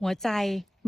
หัวใจ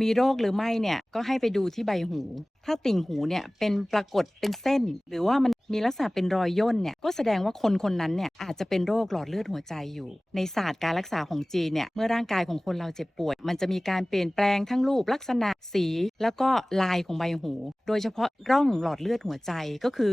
มีโรคหรือไม่เนี่ยก็ให้ไปดูที่ใบหู ถ้าติ่งหูเนี่ยเป็นปรากฏเป็นเส้น หรือว่ามันมีลักษณะเป็นรอยย่นเนี่ยก็แสดงว่าคนคนนั้นเนี่ยอาจจะเป็นโรคหลอดเลือดหัวใจอยู่ ในศาสตร์การรักษาของจีนเนี่ยเมื่อร่างกายของคนเราเจ็บป่วย มันจะมีการเปลี่ยนแปลงทั้งรูปลักษณะสี แล้วก็ลายของใบหู โดยเฉพาะร่องหลอดเลือดหัวใจก็คือ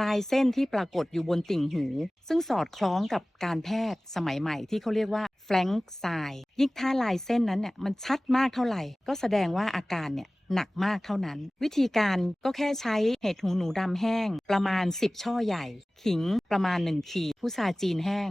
ลายเส้นที่ปรากฏอยู่บนติ่งหู ซึ่งสอดคล้องกับการแพทย์สมัยใหม่ที่เขาเรียกว่า แฟลงก์ไซยิ่งถ้าลายเส้นนั้นเนี่ยมันชัดมากเท่าไหร่ ก็แสดงว่าอาการเนี่ยหนักมากเท่านั้น วิธีการก็แค่ใช้เห็ดหูหนูดำแห้ง ประมาณ 10 ช่อใหญ่ ขิงประมาณ 1 ขีดพุทราจีนแห้ง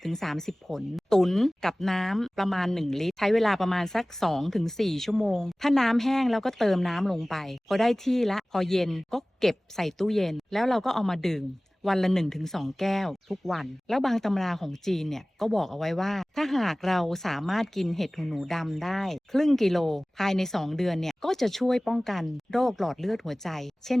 20-30 ผล ตุนกับน้ำประมาณ 1 ลิตร ใช้เวลาประมาณสัก 2-4 ชั่วโมง ถ้าน้ำแห้งแล้วก็เติมน้ำลงไป พอได้ที่ละ พอเย็นก็เก็บใส่ตู้เย็น แล้วเราก็เอามาดื่ม วันละ 1-2 แก้วทุกวัน แล้วบางตำราของจีนเนี่ยก็บอกเอาไว้ว่า ถ้าหากเราสามารถกินเห็ดหูหนูดำได้ ครึ่งกิโล ภายใน 2 เดือนเนี่ยก็จะช่วยป้องกันโรคหลอดเลือดหัวใจ เช่น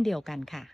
เดียวกันค่ะ